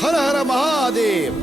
హర హర మహాదేవ్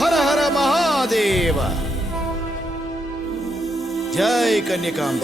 హర హర మహాదేవ జై కన్యకాంబ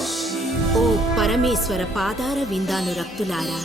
ఓ పరమేశ్వర పాదార విందాను రక్తులారా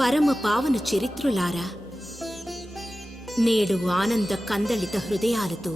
పరమ పావన చరిత్రులారా నేడు ఆనంద కందళిత హృదయాలతో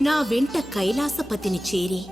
నా వెంట కైలాసపతిని చేరి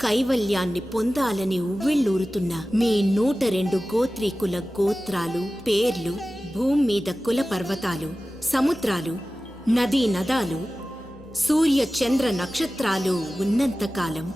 కైవల్యాన్ని పొందాలని ఉవ్విళ్ళూరుతున్న మీ నూట రెండు గోత్రీకుల గోత్రాలు పేర్లు భూమి మీద కుల పర్వతాలు సముద్రాలు నదీ నదాలు సూర్య చంద్ర నక్షత్రాలు ఉన్నంతకాలం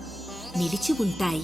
నిలిచి ఉంటాయి.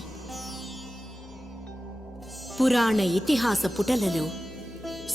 పురాణ ఇతిహాస పుటలలో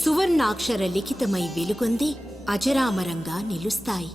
సువర్ణాక్షర లిఖితమై వెలుగొంది అజరామరంగా నిలుస్తాయి.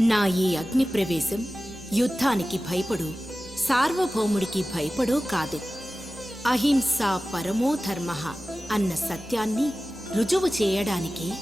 నా ఈ అగ్ని ప్రవేశం యుద్ధానికి భయపడు సార్వభౌముడికి భయపడో కాదు. అహింస పరమో ధర్మ అన్న సత్యాన్ని రుజువు చేయడానికి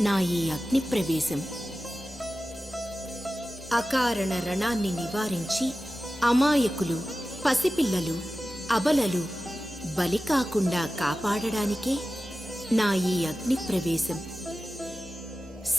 నా ఈ అగ్ని ప్రవేశం అకారణ రణాన్ని నివారించి అమాయకులు పసిపిల్లలు అబలలు బలి కాకుండా కాపాడడానికే నా ఈ అగ్ని ప్రవేశం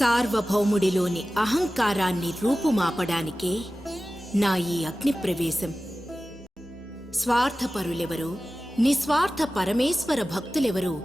సార్వభౌముడిలోని అహంకారాన్ని రూపుమాపడానికే నా ఈ అగ్నిప్రవేశం. స్వార్థపరులెవరో నిస్వార్థ పరమేశ్వర భక్తులెవరో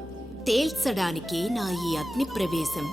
తేల్చడానికే నా ఈ అగ్నిప్రవేశం.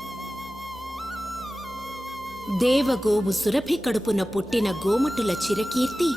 దేవగోవు సురభి కడుపున పుట్టిన గోమటుల చిరకీర్తి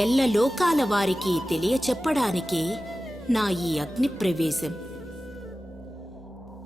ఎల్ల లోకాల వారికి తెలియచెప్పడానికే నా ఈ అగ్నిప్రవేశం.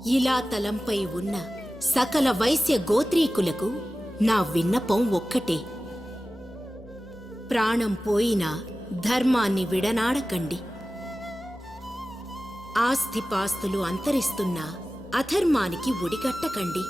ఇలా తలంపై ఉన్న సకల వైశ్య గోత్రీకులకు నా విన్నపం ఒక్కటే. ప్రాణం పోయినా ధర్మాన్ని విడనాడకండి. ఆస్తిపాస్తులు అంతరిస్తున్నా అధర్మానికి ఒడిగట్టకండి.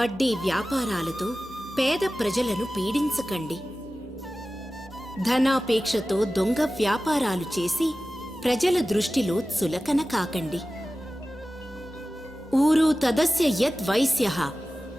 వడ్డీ వ్యాపారాలతో పేద ప్రజలను పీడించకండి. ధనాపేక్షతో దొంగ వ్యాపారాలు చేసి ప్రజల దృష్టిలో చులకన కాకండి. ఊరు తదస్య యద్ వైశ్య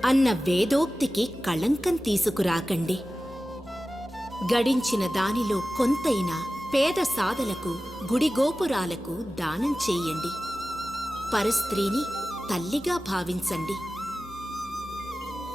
అన్న వేదోక్తికి కళంకం తీసుకురాకండి. గడించిన దానిలో కొంతైనా పేద సాధలకు గుడిగోపురాలకు దానం చేయండి. పరస్త్రీని తల్లిగా భావించండి.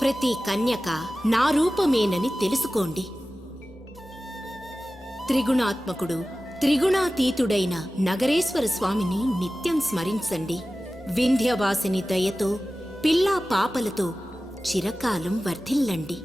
ప్రతి కన్యక నా రూపమేనని తెలుసుకోండి. త్రిగుణాత్మకుడు త్రిగుణాతీతుడైన నగరేశ్వర స్వామిని నిత్యం స్మరించండి. వింధ్యవాసిని దయతో పిల్లా పాపలతో చిరకాలం వర్ధిల్లండి.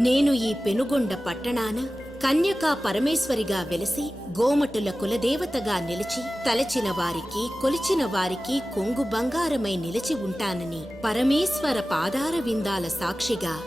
నేను ఈ పెనుగొండ పట్టణాన కన్యకా పరమేశ్వరిగా వెలసి గోమటుల కులదేవతగా నిలిచి తలచిన వారికి కొలిచిన వారికి కొంగు బంగారమై నిలిచి ఉంటానని పరమేశ్వర పాదార విందాల సాక్షిగా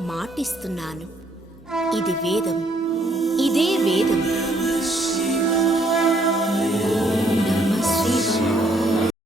మాటిస్తున్నాను. ఇది వేదం. ఇదే వేదం.